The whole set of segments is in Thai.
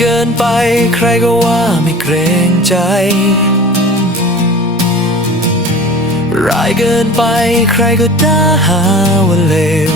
เกินไป ใครก็ว่าไม่เกรงใจ ร้ายเกินไป ใครก็ด่าหาว่าเลว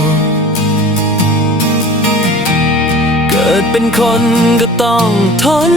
เกิดเป็นคนก็ต้องทน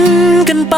กันไป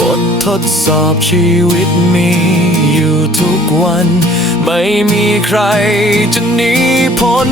บททดสอบชีวิตมีอยู่ทุกวัน ไม่มีใครจะหนีพ้น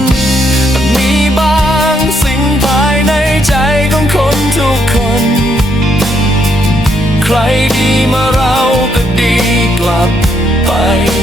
ไ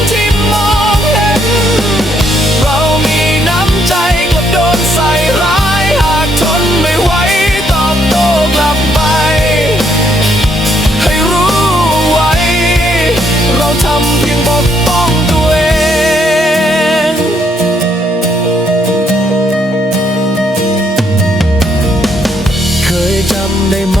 ยจำได้ไหม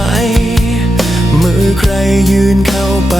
มือใครยืนเข้าไป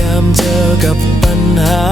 ยามเจอกับปัญหา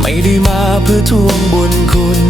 ไม่ได้มาเพื่อทวงบุญคุณ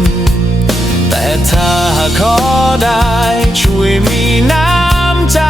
แต่ถ้าขอได้ช่วยมีน้ำใจ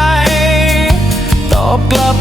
ตอบกลับ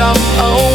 some old oh.